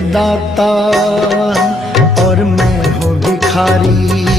दाता और मैं हूँ भिखारी।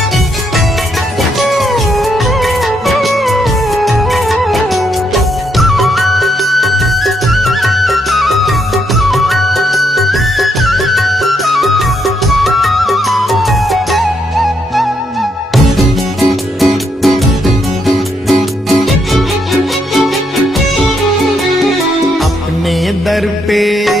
दर पे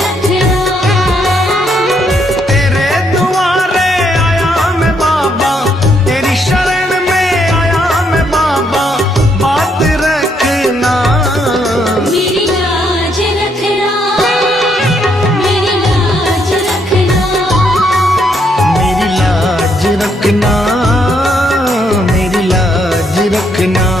देखना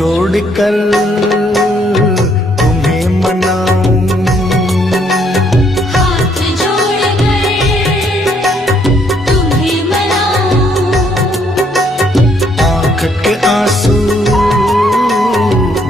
छोड़कर तुम्हें मनाऊं। आँख के आँसू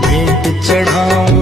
भेंट चढ़ाऊं।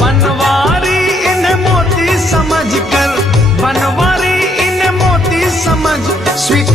बनवारी इन्हें मोती समझ कर પનવારી ઇને મોતી સમજ. સ્વીટ